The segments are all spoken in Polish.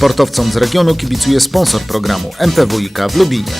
Sportowcom z regionu kibicuje sponsor programu MPWiK w Lubinie.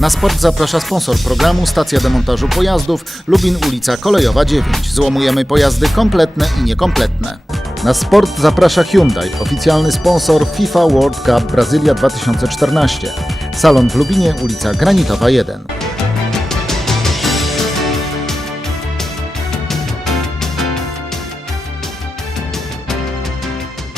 Na sport zaprasza sponsor programu Stacja Demontażu Pojazdów Lubin ulica Kolejowa 9. Złomujemy pojazdy kompletne i niekompletne. Na sport zaprasza Hyundai, oficjalny sponsor FIFA World Cup Brazylia 2014. Salon w Lubinie, ulica Granitowa 1.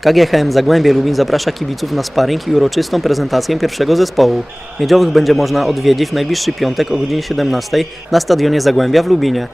KGHM Zagłębie Lubin zaprasza kibiców na sparring i uroczystą prezentację pierwszego zespołu. Miedziowych będzie można odwiedzić w najbliższy piątek o godzinie 17 na stadionie Zagłębia w Lubinie.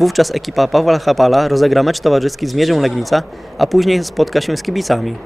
Wówczas ekipa Pawła Chapala rozegra mecz towarzyski z Miedzią Legnica, a później spotka się z kibicami.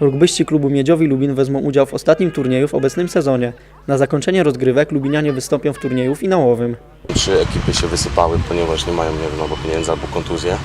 Rugbyści klubu Miedziowi Lubin wezmą udział w ostatnim turnieju w obecnym sezonie. Na zakończenie rozgrywek Lubinianie wystąpią w turnieju finałowym. Trzy ekipy się wysypały, ponieważ nie mają, nie wiem, albo pieniędzy, albo kontuzję.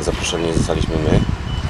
Zaproszeni zostaliśmy my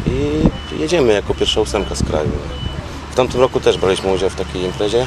i jedziemy jako pierwsza ósemka z kraju. W tamtym roku też braliśmy udział w takiej imprezie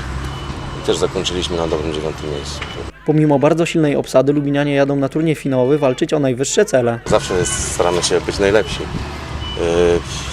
i też zakończyliśmy na dobrym dziewiątym miejscu. Pomimo bardzo silnej obsady Lubinianie jadą na turniej finałowy walczyć o najwyższe cele. Zawsze jest, staramy się być najlepsi.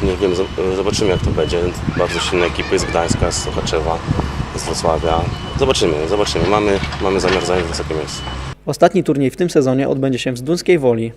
Yy, Nie wiem, zobaczymy jak to będzie. Bardzo silne ekipy z Gdańska, z Sochaczewa, z Wrocławia. Zobaczymy, zobaczymy. Mamy, mamy zamiar zająć wysokie miejsce. Ostatni turniej w tym sezonie odbędzie się w Zdunskiej Woli.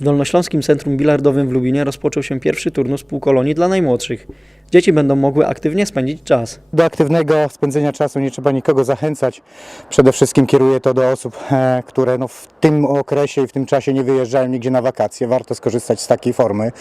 W Dolnośląskim Centrum Bilardowym w Lubinie rozpoczął się pierwszy turnus półkolonii dla najmłodszych. Dzieci będą mogły aktywnie spędzić czas. Do aktywnego spędzenia czasu nie trzeba nikogo zachęcać. Przede wszystkim kieruję to do osób, e, które no w tym okresie i w tym czasie nie wyjeżdżają nigdzie na wakacje. Warto skorzystać z takiej formy.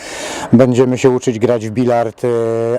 Będziemy się uczyć grać w bilard, e,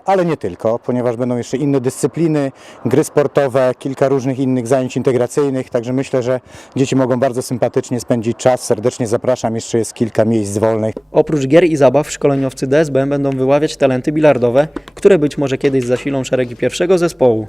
ale nie tylko, ponieważ będą jeszcze inne dyscypliny, gry sportowe, kilka różnych innych zajęć integracyjnych. Także myślę, że dzieci mogą bardzo sympatycznie spędzić czas. Serdecznie zapraszam. Jeszcze jest kilka miejsc wolnych. Oprócz gier i zabaw szkoleniowcy DSB będą wyławiać talenty bilardowe, które być może kiedyś zasilą szeregi pierwszego zespołu.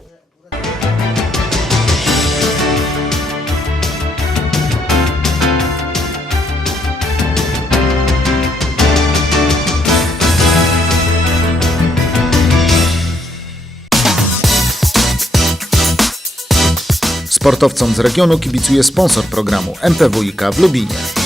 Sportowcom z regionu kibicuje sponsor programu MPWiK w Lubinie.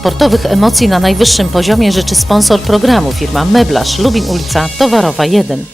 Sportowych emocji na najwyższym poziomie życzy sponsor programu firma Meblarz Lubin ulica Towarowa 1.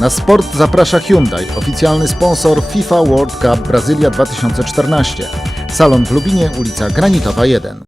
Na sport zaprasza Hyundai, oficjalny sponsor FIFA World Cup Brazylia 2014. Salon w Lubinie, ulica Granitowa 1.